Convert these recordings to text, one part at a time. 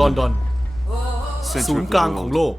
ลอนดอน ศูนย์กลางของโลก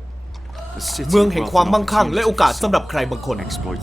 เมืองแห่งความมั่งคั่ง และโอกาสสำหรับใครบางคน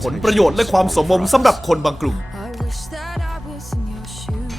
ผลประโยชน์และความสมมมสำหรับคนบางกลุ่ม I wish that I was in your shoes.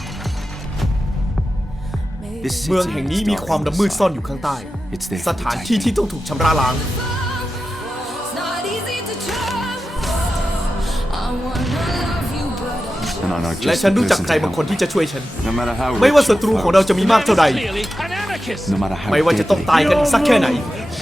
Maybe เมืองแห่งนี้มีความดำมืดซ่อนอยู่ข้างใต้ สถานที่ที่ต้องถูกชำระล้าง it's not easy to trust. I wanna love you, but I และฉันรู้จักใครบางคนที่จะช่วยฉัน ไม่ว่าศัตรูของเราจะมีมากเท่าใด Clearly an anarchist. ไม่ว่าจะต้องตายกันสักแค่ไหน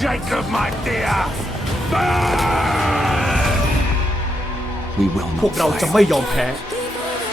Jacob, my dear. พวกเราจะไม่ยอมแพ้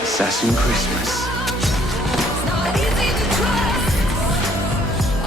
Assassin Christmas. not easy to trust.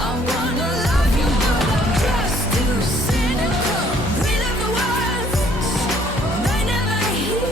I wanna love you, but I'm just too cynical. Relive the words I never hear.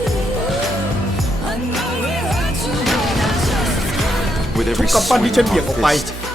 I know it hurts you, but I just with ทุก every กำปั้นที่ฉันเบี่ยงออกไป I'll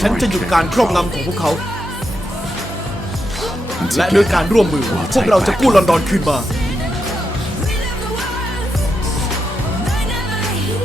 ฉันจะหยุด break การ them ครอบงำของพวกเขา and และ together ด้วยการร่วมมือ พวกเราจะกู้ลอนดอนคืนมา relive the words I never hear.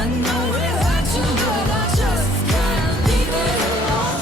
I know it hurts you, but I just can't leave it alone.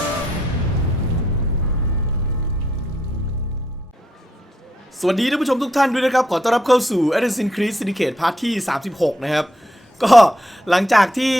สวัสดีท่านผู้ชมทุกท่านด้วยนะครับ ขอต้อนรับเข้าสู่ Assassin's Creed Syndicate พาร์ทที่ 36 นะครับ ก็หลังจากที่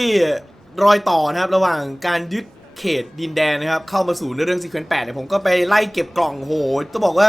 รอยต่อนะครับระหว่างการยึดเขตดินแดนนะครับ เข้ามาสู่ในเรื่องซีเควนต์8เนี่ยผมก็ไปไล่เก็บกล่องโหต้องบอกว่า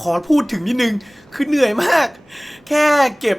ขอพูดถึงนิดนึง คือเหนื่อยมาก แค่เก็บ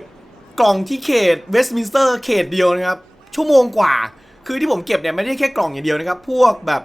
กล่องที่เขตเวสต์มินสเตอร์เขตเดียวนะครับ ชั่วโมงกว่า คือที่ผมเก็บเนี่ยไม่ได้แค่กล่องอย่างเดียวนะครับ พวกแบบ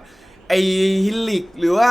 ไอฮิลิกหรือว่า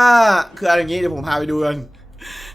คืออะไรอย่างงี้เดี๋ยวผมพาไปดูกัน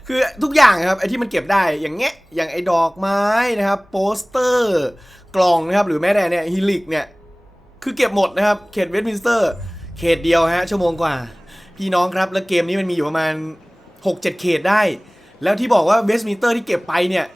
คือทุกอย่างนะครับไอที่มันเก็บได้อย่างเงี้ยอย่างไอดอกไม้นะครับโปสเตอร์กล่องนะครับหรือแม้แต่เนี่ยฮิลิกเนี่ย คือเก็บหมดนะครับ เขตเวสต์มินสเตอร์ เขตเดียวฮะชั่วโมงกว่า พี่น้องครับ แล้วเกมนี้มันมีอยู่ประมาณ 6-7 เขตได้ แล้วที่บอกว่าเวสต์มินสเตอร์ที่เก็บไปเนี่ย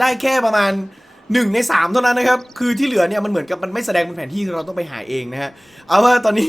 ได้แค่ประมาณ1ใน3เท่านั้นนะครับ คือที่เหลือเนี่ยมันเหมือนกับมันไม่แสดงบนแผนที่เราต้องไปหาเองนะฮะ เอาว่าตอนนี้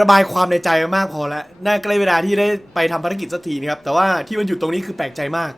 ระบายความในใจมามากพอแล้ว น่าใกล้เวลาที่ได้ไปทำภารกิจสักทีนะครับ แต่ว่าที่มันอยู่ตรงนี้คือแปลกใจมาก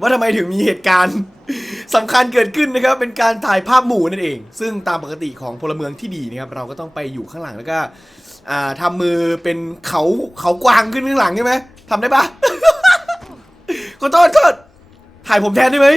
ว่าทำไมถึงมีเหตุการณ์ สำคัญเกิดขึ้นนะครับ เป็นการถ่ายภาพหมู่นั่นเอง ซึ่งตามปกติของพลเมืองที่ดีนะครับ เราก็ต้องไปอยู่ข้างหลังแล้วก็อ่าทำมือเป็นเขาเขากวางขึ้นข้างหลังใช่ไหมทำได้ปะขอโทษโทษถ่ายผมแทนได้ไหม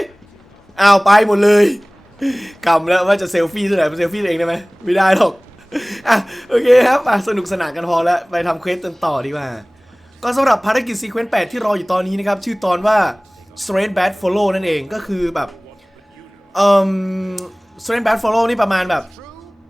อ้าวไปหมดเลยกำแล้วว่าจะเซลฟี่ที่ไหนไปเซลฟี่ตัวเองได้ไหมไม่ได้หรอกอะโอเคครับอะสนุกสนานกันพอแล้วไปทำเควสกันต่อดีกว่า ก็สำหรับภารกิจซีเควนต์8ที่รออยู่ตอนนี้นะครับ ชื่อตอนว่า Strange Bad Follow นั่นเองก็คือแบบ เอ่อ Strange Bad Follow นี่ประมาณแบบ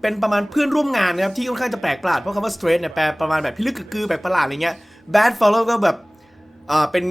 เป็นประมาณเพื่อนร่วมงานนะครับที่ค่อนข้างจะแปลกประหลาดเพราะคำว่า strange เนี่ยแปลประมาณแบบพิลึกกึกกือแปลกประหลาดอะไรเงี้ย bad follow ก็แบบอ่าเป็น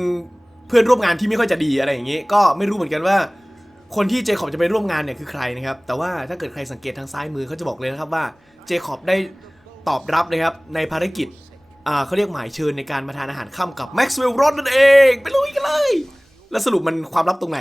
เพื่อนร่วมงานที่ไม่ค่อยจะดีอะไรอย่างงี้ ก็ไม่รู้เหมือนกันว่า คนที่เจคอบจะไปร่วมงานเนี่ยคือใครนะครับ แต่ว่าถ้าเกิดใครสังเกตทางซ้ายมือเขาจะบอกเลยนะครับว่าเจคอบได้ตอบรับนะครับในภารกิจอ่าเขาเรียกหมายเชิญในการมาทานอาหารค่ำกับแม็กซ์เวลล์รอดนั่นเองไปลุยกันเลย แล้วสรุปมันความลับตรงไหน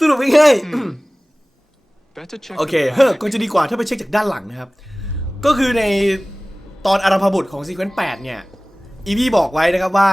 สรุปง่ายๆ Better check โอเค the เฮ้อ bag. ก็จะดีกว่าถ้าไปเช็คจากด้านหลังนะครับ ก็คือในตอนอารัมพบุตรของซีเควนต์8เนี่ย อีวีบอกไว้นะครับว่า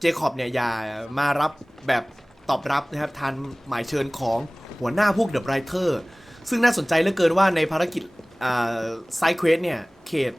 เจคอบเนี่ยอย่ามารับแบบตอบรับนะครับทานหมายเชิญของหัวหน้าพวกเดอะไรเทอร์ซึ่งน่าสนใจเหลือเกินว่าในภารกิจอ่าไซเควสเนี่ยเขต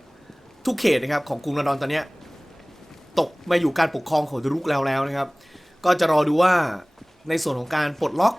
ทุกเขตนะครับของกรุงลอนดอนตอนเนี้ยตกมาอยู่การปกครองของดรุกแล้วแล้วนะครับ ก็จะรอดูว่าในส่วนของการปลดล็อก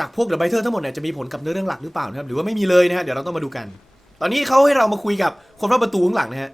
จากพวกเดอะไบเทอร์ทั้งหมดเนี่ยจะมีผลกับเนื้อเรื่องหลักหรือเปล่านะครับหรือว่าไม่มีเลยนะฮะเดี๋ยวเราต้องมาดูกัน ตอนนี้เขาให้เรามาคุยกับคนรับประตูข้างหลังนะฮะ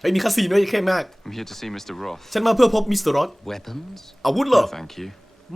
เฮ้ยมีคาซีนด้วยเข้มมาก I'm here to see Mr. Roth. ฉันมาเพื่อพบมิสเตอร์รอส Weapons? อาวุธเหรอ No, thank you.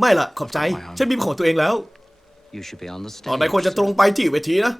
ไม่ล่ะขอบใจ ฉันมีของตัวเองแล้ว You should be on the ตอน stage. ไหนควรจะตรงไปที่เวทีนะ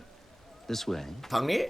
This way. ทางนี้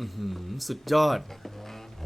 อื้อหือสุดยอด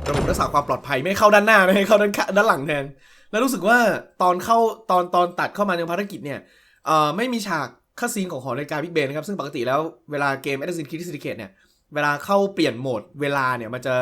ระบบรักษาความปลอดภัยไม่ให้เข้าด้านหน้านะให้เข้าด้านข้างด้านหลังแทน แล้วรู้สึกว่าตอนเข้าตอนตอนตัดเข้ามาในภารกิจเนี่ยเอ่อไม่มีฉากคัดซีนของหอนาฬิกาบิ๊กเบนนะครับ ซึ่งปกติแล้วเวลาเกม Assassin's Creed Syndicate เนี่ย เวลาเข้าเปลี่ยนโหมดเวลาเนี่ย มันจะ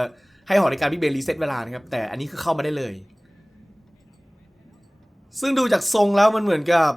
ให้หอนาฬิกาบิ๊กเบนรีเซ็ตเวลานะครับ แต่อันนี้คือเข้ามาได้เลย ซึ่งดูจากทรงแล้วมันเหมือนกับ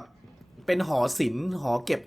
เป็นหอศิลป์หอเก็บ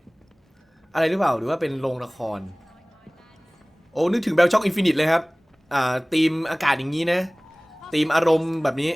อะไรหรือเปล่าหรือว่าเป็นโรงละคร โอ้นึกถึงเบลช็อกอินฟินิตเลยครับ อ่าธีมอากาศอย่างนี้นะธีมอารมณ์แบบนี้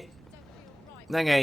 นั่นไง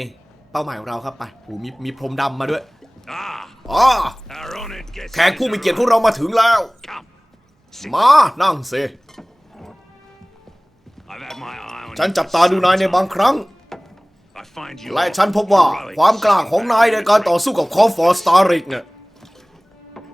เป้าหมายของเราครับไปโหมีมีพรมดำมาด้วย Ah, อ๋อ our honored guest. แขกผู้มีเกียรติพวกเรามาถึงแล้ว Come. มานั่งสิ I've had my eye on ฉัน you จับตาดูนายในบางครั้ง I find you และฉันพบว่าความกล้าของนายในการต่อสู้กับคอฟอร์สตาริกเนี่ย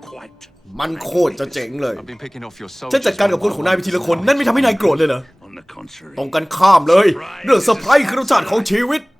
quite มันโคตรจะเจ๋งเลย I've been picking off your ฉัน soldiers. จัดการกับคนของนายไปทีละคน นั่นไม่ทำให้นายโกรธเลยเหรอ on the contrary. ตรงกันข้ามเลย เรื่องเซอร์ไพรส์คือรสชาติของชีวิต Now, Mr.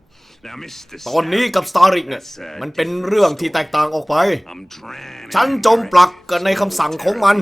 ตอนนี้กับสตาริกเนี่ยมันเป็นเรื่องที่แตกต่างออกไป I'm drowning. ฉันจมปลักกันในคำสั่งของมัน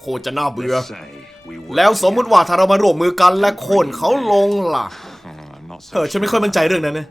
โคตรจะน่าเบื่อ Let's say we work แล้วสมมุติว่าถ้าเรามาร่วมมือกันและโค่นเขาลงล่ะ Oh, I'm not เอ so อฉันไม่ค่อยมั่นใจเรื่องนั้นนะ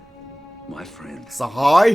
My friends, สหาย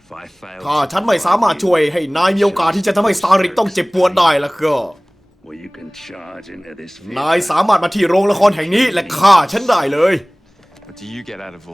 if I fail, ถ้าฉันไม่สามารถช่วยให้นายมีโอกาสที่จะทำให้สตาริกต้องเจ็บปวดได้แล้วก็ well, you can charge into this นายสามารถมาที่โรงละครแห่งนี้และฆ่าฉันได้เลย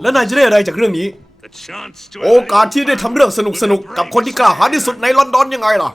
แล้วนายจะได้อะไรจากเรื่องนี้ The chance to โอกาสที่ได้ทำเรื่องสนุกสนุกๆกับคนที่กล้าหาญที่สุดในลอนดอนยังไงล่ะ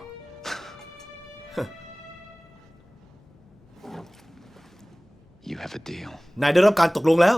You have a deal. นายได้รับการตกลงแล้ว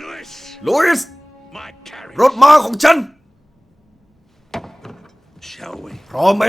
Lewis, ลุยส์ my carriage. รถม้าของฉัน Shall we? พร้อมไหม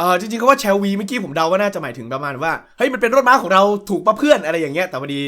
เออจริงๆก็ว่าแชลวีเมื่อกี้ผมเดาว่าน่าจะหมายถึงประมาณว่าเฮ้ยมันเป็นรถม้าของเราถูกปะเพื่อนอะไรอย่างเงี้ยแต่พอดี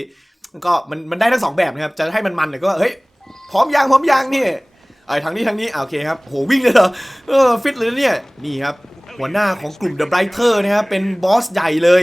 มันก็มันมันได้ทั้งสองแบบนะครับจะให้มันมันเลยก็ว่าเฮ้ยพร้อมยางพร้อมยางนี่ไอ้ทางนี้ทางนี้อะโอเคครับโหวิ่งเลยเหรอเออฟิตเลยนะเนี่ยนี่ครับหัวหน้าของกลุ่ม The Brighter นะครับเป็นบอสใหญ่เลย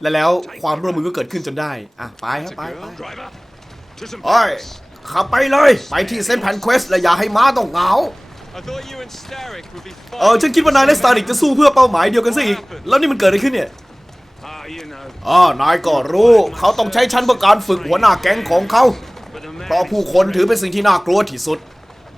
และแล้วความร่วมมือก็เกิดขึ้นจนได้อะไปครับไปไป Driver, to some โอ้ย place. ขับไปเลย ไปที่เซนต์แพนเควสและอย่าให้ม้าต้องเหงา I thought you and Starrick would be เออฉันคิดว่านายและสตาริกจะสู้เพื่อเป้าหมายเดียวกันซะอีก แล้วนี่มันเกิดอะไรขึ้นเนี่ย Ah, you know. อ่านายก็รู้ เขาต้องใช้ฉันเพื่อการฝึกหัวหน้าแก๊งของเขา But the man เพราะผู้คนถือเป็นสิ่งที่น่ากลัวที่สุด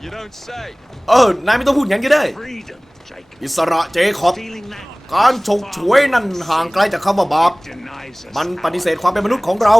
You don't say. เออ นายไม่ต้องพูดอย่างนั้นก็ได้ freedom, Jacob. อิสระเจคอบ Feeling that การฉกฉวยนั่นห่างไกลจากคำว่าบาป denies us. มันปฏิเสธความเป็นมนุษย์ของเรา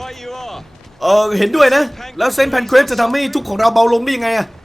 Right, you are. เออเห็นด้วยนะ แล้วเซนต์แพนเควสจะทำให้ทุกข์ของเราเบาลงได้ยังไงอะ The station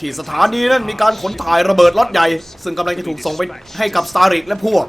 ที่สถานีนั้นมีการขนถ่ายระเบิดล็อตใหญ่ ซึ่งกำลังจะถูกส่งไปให้กับสตาริกและพวก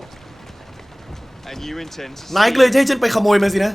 And you intend to นายก็เลยจะให้ฉันไปขโมยมันสินะ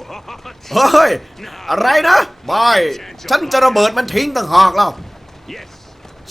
What? เฮ้ย อะไรนะไม่ฉันจะระเบิดมันทิ้งต่างหากแล้ว Yes,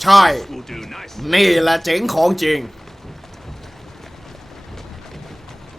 ใช่ will do nice. นี่แหละเจ๋งของจริง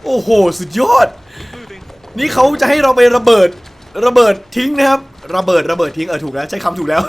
โอ้โห สุดยอด นี่เขาจะให้เราไประเบิด ระเบิดทิ้งนะครับ ระเบิดระเบิดทิ้งเออถูกแล้วใช้คำถูกแล้ว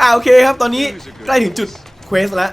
อ่าโอเคครับตอนนี้ใกล้ถึงจุดเควสแล้ว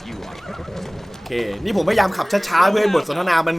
โอเค นี่ผมพยายามขับช้าๆเพื่อให้บทสนทนามัน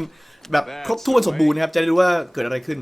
แบบครบถ้วนสมบูรณ์นะครับ จะได้รู้ว่าเกิดอะไรขึ้น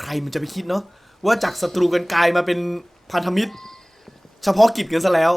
ใครมันจะไปคิดเนาะว่าจากศัตรูกันกลายมาเป็นพันธมิตร เฉพาะกิจกันซะแล้ว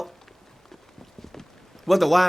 ว่าแต่ว่า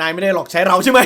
นายไม่ได้หลอกใช้เราใช่ไหม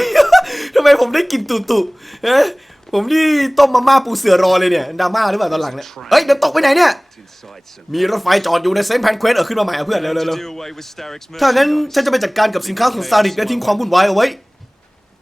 ทำไมผมได้กลินตุ่ตุเอ๊ะ ผมนี่ต้มมาม่าปูเสือรอเลยเนี่ยดราม่าหรือเปล่าตอนหลังเนี่ยเฮ้ยเดี๋ยวตกไปไหนเนี่ย Inside some มีรถไฟจอดอยู่ในเซนต์แพนเควสเออขึ้นมาใหม่เอาเพื่อนเร็ว to เร็ว do away with Starrick's ถ้างั้น merchandise. ฉันจะไปจัดการกับสินค้าของซาริกและทิ้งความวุ่นวายเอาไว้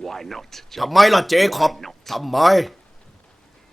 Why not? ทำไมล่ะเจคอบ Why not? ทำไม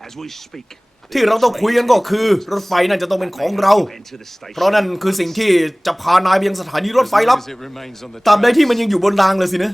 As we speak, ที่เราต้องคุยกันก็คือ รถไฟนั่นจะต้องเป็นของเรา enter the station. เพราะนั่นคือสิ่งที่จะพานายไปยังสถานีรถ As ไฟ long ลับ as it remains on the ตราบใด track. ที่มันยังอยู่บนรางเลยสินะ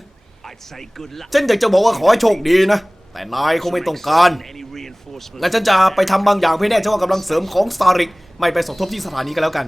I'd say good luck. ฉันอยากจะบอกว่าขอให้โชคดีนะ แต่นายคงไม่ต้องการ Any reinforcements? งั้นฉันจะไปทำบางอย่างเพื่อแน่ใจว่ากำลังเสริมของสตาริก ไม่ไปสมทบที่สถานีกันแล้วกัน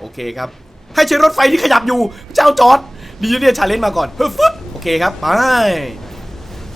โอเคครับ ให้ใช้รถไฟที่ขยับอยู่ เจ้าจอร์ดดีเนี่ยชาเลนจ์มาก่อนเฮ้ยฟึ๊บโอเคครับ ไป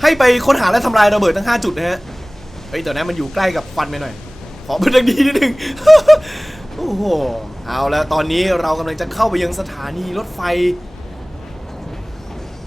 ให้ไปค้นหาและทำลายระเบิดทั้ง 5 จุดนะฮะ เฮ้ยแต่นั้นมันอยู่ใกล้กับฟันไปหน่อย ขอเป็นดังดีนิดนึง โอ้โห เอาแล้วตอนนี้เรากำลังจะเข้าไปยังสถานีรถไฟ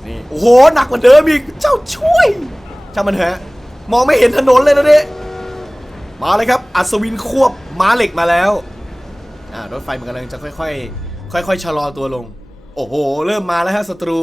นี่ โอ้โห หนักกว่าเดิมอีก เจ้าช่วย ช่างมันเถอะมองไม่เห็นถนนเลยนะเนี่ยมาเลยครับ อัศวินควบม้าเหล็กมาแล้วอ่ารถไฟมันกำลังจะค่อยๆ ค่อย ๆ ชะลอตัวลง โอ้โห เริ่มมาแล้วฮะศัตรู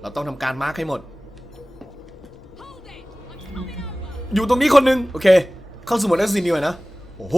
เราต้องทำการมาร์คให้หมด อยู่ตรงนี้คนนึง โอเค เข้าสู่โหมดแอสซินดีกว่านะ โอ้โห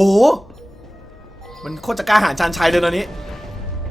มันโคตรจะกล้าหาญชานชัยเลยตอนนี้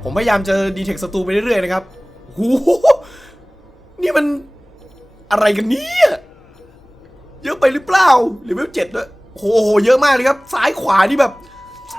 ผมพยายามจะดีเทคศัตรูไปเรื่อยๆนะครับโอ้โหนี่มันอะไรกันเนี่ย เยอะไปหรือเปล่าหรือเวลเจ็ดด้วยโอ้โหเยอะมากเลยครับ ซ้ายขวานี่แบบ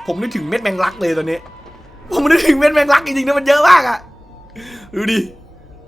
ผมนึกถึงเม็ดแมงลักเลยตอนนี้ ผมนึกถึงเม็ดแมงลักจริงๆนะมันเยอะมากอะดูดิ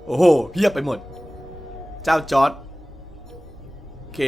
โอ้โหเพียบไปหมด เจ้าจอร์ดโอเค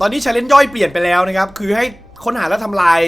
ตอนนี้ชาเลนจ์ย่อยเปลี่ยนไปแล้วนะครับ คือให้ค้นหาและทำลาย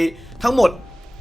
ทั้งหมด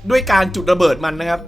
ด้วยการจุดระเบิดมันนะครับ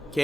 โอเค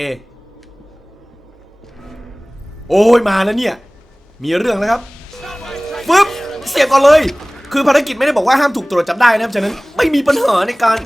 โอ้ยมาแล้วเนี่ย มีเรื่องแล้วครับฟึบ เสียบก่อนเลย คือภารกิจไม่ได้บอกว่าห้ามถูกตรวจจับได้นะครับฉะนั้นไม่มีปัญหาในการ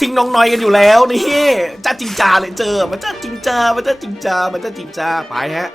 ทิ้งน้องนอยกันอยู่แล้วนี่จ้าจริงจาเลยเจอมันจ้าจริงจามันจ้าจริงจามันจ้าจริงจาไปฮะ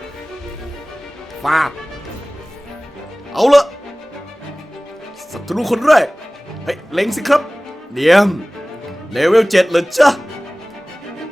ฟาดเอาละศัตรูคนแรกเฮ้ยเล็งสิครับเดียมเลเวลเจ็ดเลยจ้ะ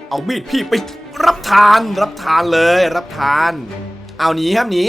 เอามีดพี่ไปรับทานรับทานเลยรับทาน เอาหนีครับหนี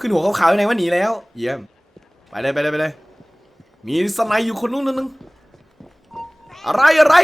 ขึ้นหัวขาวๆยังไงว่าหนีแล้ว เยี่ยม ไปเลยไปเลยไปเลย มีสไนด์อยู่คนนู้นนึงอะไรอะไร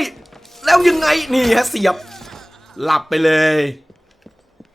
แล้วยังไงนี่ฮะเสียบ หลับไปเลย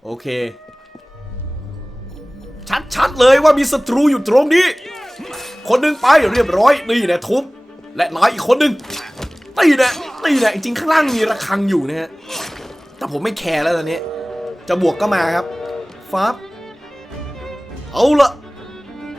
โอเค ชัดๆเลยว่ามีศัตรูอยู่ตรงนี้ คนหนึ่งไปเรียบร้อยนี่แหละทุบและนายอีกคนหนึ่งตีแหละตีแหละจริงข้างล่างมีระฆังอยู่นะฮะแต่ผมไม่แคร์แล้วตอนนี้ จะบวกก็มาครับ ฟับเอาละ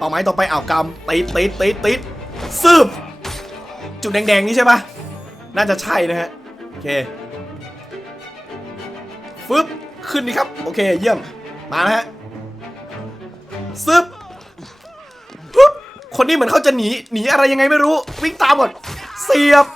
เป้าหมายต่อไปอ่าวกำติดติดติดติดซึบจุดแดงๆนี้ใช่ปะน่าจะใช่นะฮะโอเคฟึบขึ้นดีครับ โอเคเยี่ยมมานะฮะซึบปึ๊บคนนี้เหมือนเขาจะหนีหนีอะไรยังไงไม่รู้ วิ่งตามก่อนเสียบ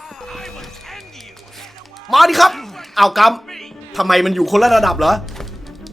มาดิครับอ้าวกำทำไมมันอยู่คนละระดับเหรอ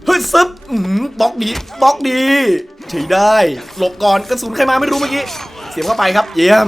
เฮ้ยซึบอืมบล็อกดีบล็อกดี ใช้ได้หลบก่อนกระสุนใครมาไม่รู้เมื่อกี้เสียบเข้าไปครับ เยี่ยม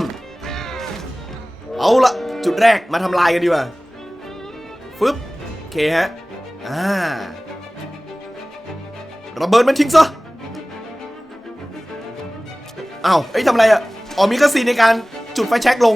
เอาละจุดแรกมาทำลายกันดีกว่าฟึบโอเคฮะอ่าระเบิดมันทิ้งซะอ้าวเอ้ยทำอะไรอะอ๋อมีคาซีในการจุดไฟแช็กลง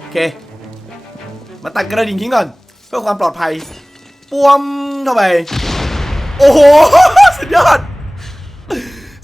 โอเค มาตัดกระดิ่งทิ้งก่อน เพื่อความปลอดภัยปวมเข้าไป โอ้โห สุดยอด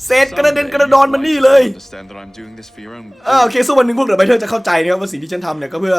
เศษกระเด็นกระดอนมันนี่เลย Understand that I'm doing this for your own. อ่าโอเคซึ่งวันหนึ่งพวกเดอะไบเทอร์จะเข้าใจนะครับว่าสิ่งที่ฉันทำเนี่ยก็เพื่อ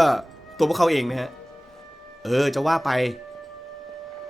ตัวพวกเขาเองนะฮะ เออจะว่าไป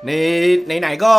ในในไหนๆก็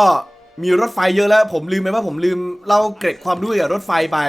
มีรถไฟเยอะแล้ว ผมลืมไปว่าผมลืมเล่าเกร็ดความรู้เกี่ยวกับรถไฟไป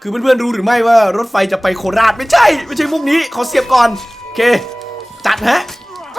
คือเพื่อนๆรู้หรือไม่ว่ารถไฟจะไปโคราชไม่ใช่ ไม่ใช่มุกนี้ขอเสียบก่อนโอเค จัดฮะ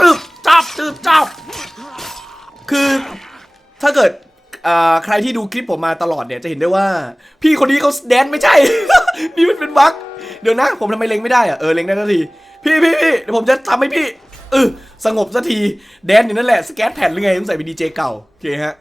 ตึบจับตึบจับคือถ้าเกิดอ่า ใครที่ดูคลิปผมมาตลอดเนี่ยจะเห็นได้ว่า พี่คนนี้เขาแดนไม่ใช่ นี่มันเป็นบั๊กเดี๋ยวนะ ผมทำไมเล็งไม่ได้อะเออเล็งได้ทันที พี่พี่พี่เดี๋ยวผมจะทำให้พี่เออสงบสักทีแดนอยู่นั่นแหละสแกตแผ่นหรือไงต้องใส่เป็นดีเจเก่าโอเคฮะ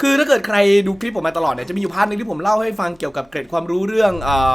คือถ้าเกิดใครดูคลิปผมมาตลอดเนี่ยจะมีอยู่พาร์ทหนึงที่ผมเล่าให้ฟังเกี่ยวกับเกร็ดความรู้เรื่องอ่า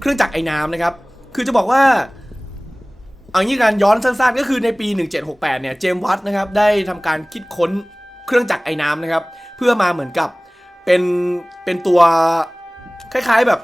เครื่องจักรไอ้น้ำนะครับคือจะบอกว่าเอางี้การย้อนสั้นๆก็คือในปี 1768 เนี่ยเจมส์วัตนะครับได้ทำการคิดค้น เครื่องจักรไอ้น้ำนะครับ เพื่อมาเหมือนกับเป็นเป็นตัวคล้ายๆแบบ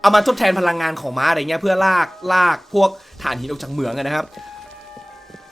เอามาทดแทนพลังงานของม้าอะไรเงี้ยเพื่อลากลากพวกถ่านหินออกจากเหมืองนะครับ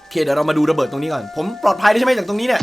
โอเคเดี๋ยวเรามาดูระเบิดตรงนี้ก่อน ผมปลอดภัยได้ใช่ไหมจากตรงนี้เนี่ย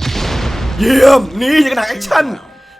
เยี่ยมนี่ย่างหนังแอคชั่น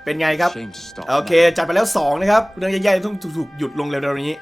เป็นไงครับโอเค จัดไปแล้ว 2 นะครับ เรื่องใหญ่ๆต้องถูกหยุดลงเร็วๆนี้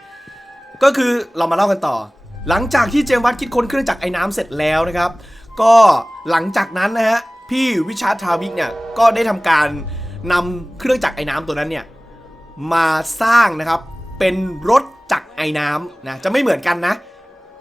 ก็คือเรามาเล่ากันต่อ หลังจากที่เจมวัตคิดค้นเครื่องจักรไอ้น้ำเสร็จแล้วนะครับ ก็หลังจากนั้นนะฮะ พี่วิชาร์ดทาวิกเนี่ยก็ได้ทำการนำเครื่องจักรไอ้น้ำตัวนั้นเนี่ยมาสร้างนะครับเป็นรถจักรไอ้น้ำนะจะไม่เหมือนกันนะ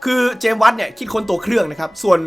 คือเจมวัตเนี่ยคิดค้นตัวเครื่องนะครับ ส่วน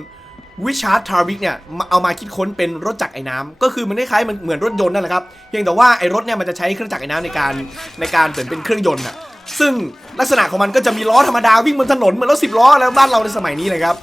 วิชาร์ดทาวิกเนี่ยเอามาคิดค้นเป็นรถจักรไอ้น้ำก็คือมันคล้ายๆมันเหมือนรถยนต์นั่นแหละครับเพียงแต่ว่าไอ้รถเนี่ยมันจะใช้เครื่องจักรไอ้น้ำในการในการเหมือนเป็นเครื่องยนต์อะซึ่งลักษณะของมันก็จะมีล้อธรรมดาวิ่งบนถนนเหมือนรถสิบล้อแล้วบ้านเราในสมัยนี้เลยครับ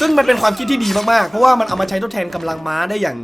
ซึ่งมันเป็นความคิดที่ดีมากๆ เพราะว่ามันเอามาใช้ทดแทนกำลังม้าได้อย่าง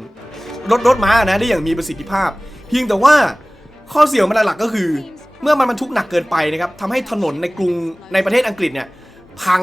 รถรถม้านะได้อย่างมีประสิทธิภาพ เพียงแต่ว่าข้อเสียของมันหลักก็คือ เมื่อมันบรรทุกหนักเกินไปนะครับทำให้ถนนในกรุงในประเทศอังกฤษเนี่ยพัง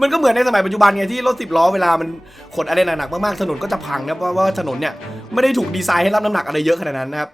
มันก็เหมือนในสมัยปัจจุบันไงที่รถสิบล้อเวลามันขนอะไรหนักๆมากๆถนนก็จะพังนะเพราะว่าถนนเนี่ยไม่ได้ถูกดีไซน์ให้รับน้ำหนักอะไรเยอะขนาดนั้นนะครับ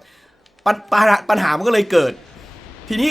ปญปัญหาปัญหามันก็เลยเกิด ทีนี้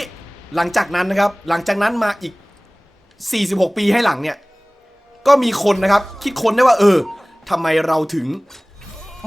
หลังจากนั้นนะครับหลังจากนั้นมาอีก 46 ปีให้หลังเนี่ย ก็มีคนนะครับคิดค้นได้ว่าเออทำไมเราถึง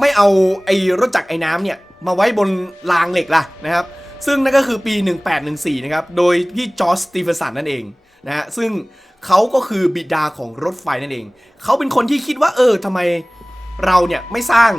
ไม่เอาไอ้รถจักรไอ้น้ำเนี่ยมาไว้บนรางเหล็กล่ะนะครับซึ่งนั่นก็คือปี 1814 นะครับ โดยพี่จอร์จสตีเฟนสันนั่นเองนะฮะซึ่งเขาก็คือบิดาของรถไฟนั่นเอง เขาเป็นคนที่คิดว่าเออทำไมเราเนี่ยไม่สร้าง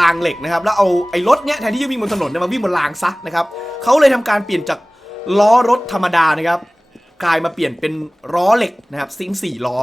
รางเหล็กนะครับ แล้วเอาไอ้รถเนี่ยแทนที่จะวิ่งบนถนนเนี่ยมาวิ่งบนรางซะนะครับเขาเลยทำการเปลี่ยนจากล้อรถธรรมดานะครับ กลายมาเปลี่ยนเป็นล้อเหล็กนะครับซิงสี่ล้อ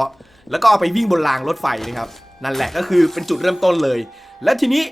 แล้วก็เอาไปวิ่งบนรางรถไฟนะครับ นั่นแหละก็คือเป็นจุดเริ่มต้นเลย และทีนี้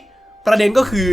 ประเด็นก็คือ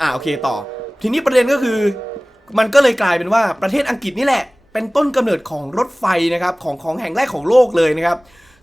อ่าโอเคต่อ ทีนี้ประเด็นก็คือ มันก็เลยกลายเป็นว่าประเทศอังกฤษนี่แหละ เป็นต้นกำเนิดของรถไฟนะครับของของแห่งแรกของโลกเลยนะครับ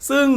ซึ่ง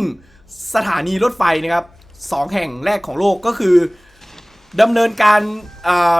สถานีรถไฟนะครับสองแห่งแรกของโลกก็คือดำเนินการ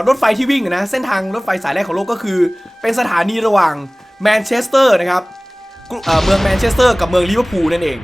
รถไฟที่วิ่งนะเส้นทางรถไฟสายแรกของโลกก็คือ เป็นสถานีระหว่างแมนเชสเตอร์นะครับ เมืองแมนเชสเตอร์กับเมืองลิเวอร์พูลนั่นเอง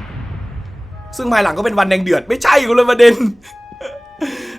ซึ่งภายหลังก็เป็นวันแดงเดือด ไม่ใช่กูเลยประเด็น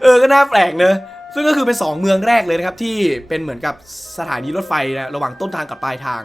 เออก็น่าแปลกเนอะซึ่งก็คือเป็น 2 เมืองแรกเลยนะครับ ที่เป็นเหมือนกับสถานีรถไฟนะระหว่างต้นทางกับปลายทาง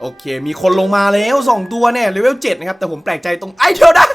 โอเค มีคนลงมาแล้ว 2 ตัวเนี่ยเลเวล7นะครับ แต่ผมแปลกใจตรงไอ้เดียวนะ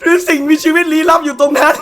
หรือสิ่งมีชีวิตลี้ลับอยู่ตรงนั้น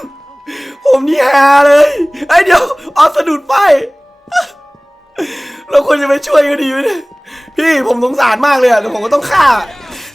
ผมนี่ฮาเลย ไอ้เดี๋ยวเอาสะดุดป้าย เราควรจะไปช่วยกันดีไหมเนี่ยพี่ผมสงสารมากเลยอะแต่ผมก็ต้องฆ่า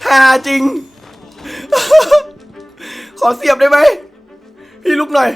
ฮาจริง ขอเสียบได้ไหมพี่ลุกหน่อย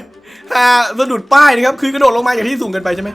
ฮาสะดุดป้ายนะครับ คือกระโดดลงมาอย่างที่สูงเกันไปใช่ไหม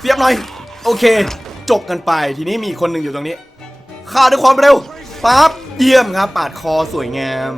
เสียบหน่อย โอเค จบกันไป ทีนี้มีคนหนึ่งอยู่ตรงนี้ฆ่าด้วยความเร็วปั๊บเยี่ยมครับ ปาดคอสวยงาม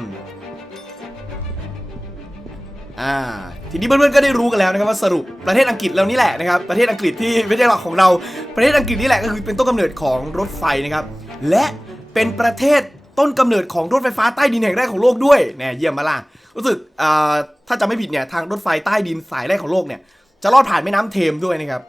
อ่า ทีนี้เพื่อนๆก็ได้รู้กันแล้วนะครับว่าสรุปประเทศอังกฤษเรานี่แหละนะครับประเทศอังกฤษที่ไม่ใช่หลักของเรา ประเทศอังกฤษนี่แหละก็คือเป็นต้นกำเนิดของรถไฟนะครับและเป็นประเทศต้นกำเนิดของรถไฟฟ้าใต้ดินแห่งแรกของโลกด้วยแน่เยี่ยมมาล่ะรู้สึกถ้าจำไม่ผิดเนี่ยทางรถไฟใต้ดินสายแรกของโลกเนี่ยจะลอดผ่านแม่น้ำเทมด้วยนะครับ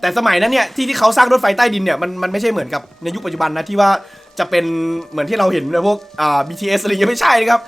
แต่สมัยนั้นเนี่ยที่ที่เขาสร้างรถไฟใต้ดินเนี่ยมันมันไม่ใช่เหมือนกับในยุคปัจจุบันนะที่ว่าจะเป็นเหมือนที่เราเห็นในพวกอ่า BTS อะไรอย่างเงี้ยไม่ใช่นะครับ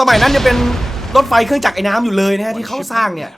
สมัยนั้นยังเป็น รถไฟเครื่องจักรไอ้น้ำอยู่เลยนะฮะที่เขาสร้างเนี่ย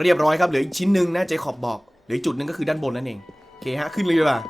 เรียบร้อยครับเหลืออีกชิ้นหนึ่งนะเจคอบบอกเหลืออีกจุดหนึ่งก็คือด้านบนนั่นเองโอเคฮะขึ้นเลยดีกว่า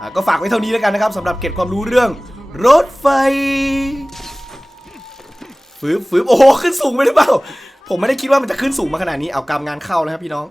อ่าก็ฝากไว้เท่านี้แล้วกันนะครับสำหรับเก็บความรู้เรื่องรถไฟฝืบฝืบโอ้โหขึ้นสูงไปหรือเปล่า ผมไม่ได้คิดว่ามันจะขึ้นสูงมาขนาดนี้เอากำงานเข้าแล้วครับพี่น้อง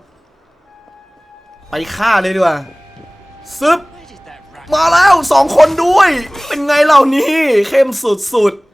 ไปฆ่าเลยดีกว่าซึบมาแล้วสองคนด้วย เป็นไงเหล่านี้เข้มสุดๆ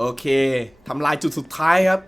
โอเคทำลายจุดสุดท้ายครับ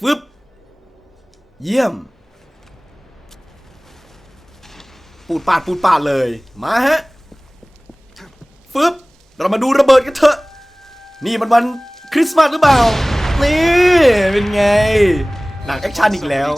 ฟึบ เยี่ยม ปูดปาดปูดปาดเลย มาฮะ ฟึบ เรามาดูระเบิดกันเถอะ นี่มันวันคริสต์มาสหรือเปล่า นี่ เป็นไง หนังแอคชั่นอีกแล้ว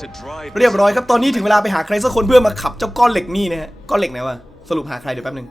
เรียบร้อยครับตอนนี้ถึงเวลาไปหาใครสักคนเพื่อมาขับเจ้าก้อนเหล็กนี่นะฮะ ก้อนเหล็กไหนวะ สรุปหาใครเดี๋ยวแป๊บนึง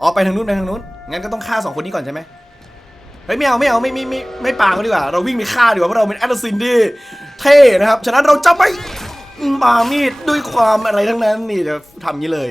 อ๋อไปทางนู้นไปทางนู้น งั้นก็ต้องฆ่าสองคนนี้ก่อนใช่ไหม เฮ้ยไม่เอาไม่เอาไม่ไม่ไม่ไม่ปาเขาดีกว่า เราวิ่งไปฆ่าดีกว่าเพราะเราเป็นแอตซินที่เท่นะครับ ฉะนั้นเราจะไปปามีดด้วยความอะไรทั้งนั้นนี่เดี๋ยวทำนี้เลย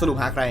สรุปหาใคร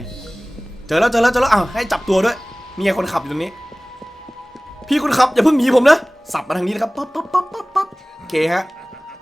เจอแล้วเจอแล้วเจอแล้วอ้าวให้จับตัวด้วยมีไงคนขับอยู่ตรงนี้ พี่คุณขับอย่าเพิ่งหนีผมนะสับมาทางนี้นะครับปั๊บปั๊บปั๊บปั๊บปั๊บโอเคฮะ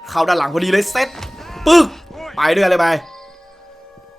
เข้าด้านหลังพอดีเลยเซ็ตปึ๊กไปด้วยกันเลยไป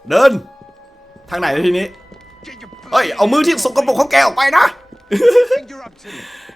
เดิน ทางไหนทีนี้เฮ้ยเอามือที่สกปรกของแกออกไปนะ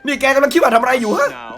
นี่แกกำลังคิดว่าทำอะไรอยู่ฮะ Now,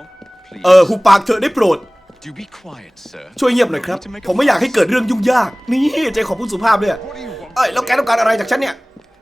please. เออหุบปากเถอะได้โปรด Do be quiet, sir. ช่วยเงียบหน่อยครับ ผมไม่อยากให้เกิดเรื่องยุ่งยาก นี่ใจขอพูดสุภาพด้วยเอ้ยแล้วแกต้องการอะไรจากฉันเนี่ย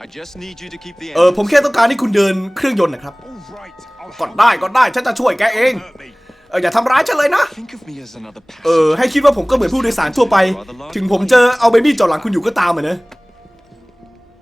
I just need you to keep the เออผมแค่ต้องการให้คุณเดินเครื่องยนต์นะครับกดได้กดได้ฉันจะช่วยแกเองเอออย่าทำร้ายฉันเลยนะ Think of me as another เอ passenger. อให้คิดว่าผมก็เหมือนผู้โดยสารทั่วไป ถึงผมเจอเอาเบบี้จ่อหลังคุณอยู่ก็ตามเหมือนนะ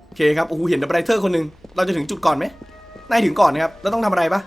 โอเคครับโอ้โหเห็นดับไบเทอร์คนหนึ่งเราจะถึงจุดก่อนไหม นายถึงก่อนนะครับ แล้วต้องทำอะไรปะ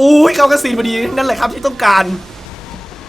อุ้ยเข้ากระซีนพอดีนั่นแหละครับที่ต้องการ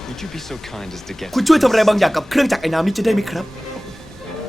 Would you be so kind as to get คุณช่วยทำอะไรบางอย่างกับเครื่องจักรไอ้น้ำนี้จะได้ไหมครับ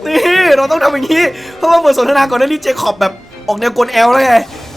นี่เราต้องทำอย่างนี้ เพราะว่าบทสนทนาก่อนหน้านี้เจคอบแบบออกแนวกลแอลแล้วไง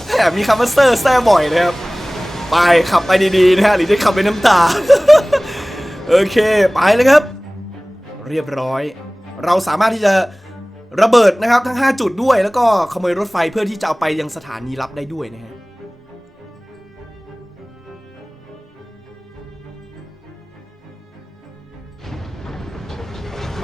แถมมีคำว่าเซอร์แซ่บ่อยนะครับ ไปขับไปดีๆนะฮะหรือจะขับไปน้ำตา โอเค ไปเลยครับ เรียบร้อย เราสามารถที่จะ ระเบิดนะครับทั้ง 5 จุดด้วย แล้วก็ขโมยรถไฟเพื่อที่จะเอาไปยังสถานีรับได้ด้วยนะฮะ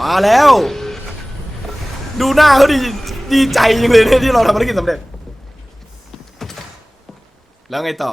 มาแล้ว ดูหน้าเขาดีดีใจจังเลยเนี่ยที่เราทำภารกิจสำเร็จ แล้วไงต่อ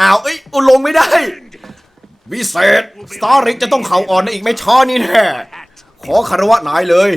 อ้าวเอ้ยอุลงไม่ได้ วิเศษ สตาร์ริกจะต้องเข่าอ่อนในอีกไม่ช้านี้แน่ขอคารวะนายเลย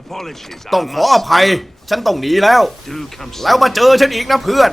Apologies. ต้องขออภัย ฉันต้องหนีแล้ว Do come แล้วมาเจอฉันอีกนะเพื่อน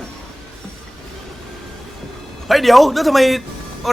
เฮ้ยเดี๋ยวแล้วทำไม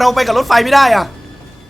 เราไปกับรถไฟไม่ได้อะ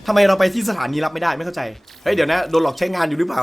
ทำไมเราไปที่สถานีรับไม่ได้ไม่เข้าใจ เฮ้ยเดี๋ยวนะโดนหลอกใช้งานอยู่หรือเปล่า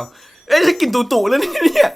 เอ้ยกินตุ่ๆแล้วเนี่ย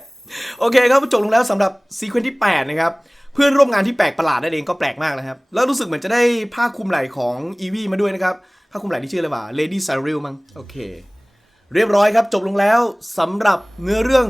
โอเคครับจบลงแล้วสำหรับซีเควนต์ที่ 8 นะครับ เพื่อนร่วมงานที่แปลกประหลาดนั่นเองก็แปลกมากนะครับ แล้วรู้สึกเหมือนจะได้ผ้าคลุมไหล่ของอีวีมาด้วยนะครับผ้าคลุมไหล่ที่ชื่ออะไรวะ Lady s a r i l มั้งโอเค เรียบร้อยครับจบลงแล้วสำหรับเนื้อเรื่อง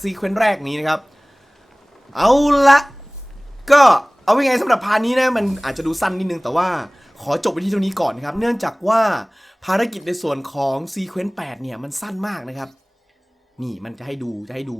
ซีเควนต์แรกนี้นะครับ เอาละก็เอาไว้ไงสำหรับพาร์ทนี้นะมันอาจจะดูสั้นนิดนึงแต่ว่าขอจบไปที่เท่านี้ก่อนนะครับ เนื่องจากว่าภารกิจในส่วนของซีเควนต์8เนี่ยมันสั้นมากนะครับ นี่มันจะให้ดูจะให้ดู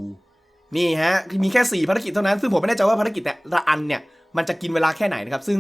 นี่ฮะมีแค่ 4 ภารกิจเท่านั้น ซึ่งผมไม่แน่ใจว่าภารกิจแต่ละอันเนี่ยมันจะกินเวลาแค่ไหนนะครับ ซึ่ง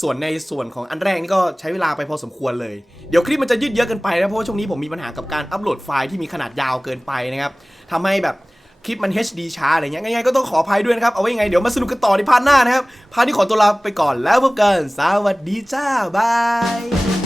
ส่วนในส่วนของอันแรกนี่ก็ใช้เวลาไปพอสมควรเลย เดี๋ยวคลิปมันจะยืดเยอะเกินไปนะเพราะว่าช่วงนี้ผมมีปัญหากับการอัปโหลดไฟล์ที่มีขนาดยาวเกินไปนะครับทำให้แบบคลิปมัน HD ช้าอะไรเงี้ยยังไงก็ต้องขออภัยด้วยนะครับ เอาไว้ยังไงเดี๋ยวมาสนุกกันต่อในพาร์ทหน้านะครับ พาร์ทนี้ขอตัวลาไปก่อนแล้วพบกัน สวัสดีจ้าบาย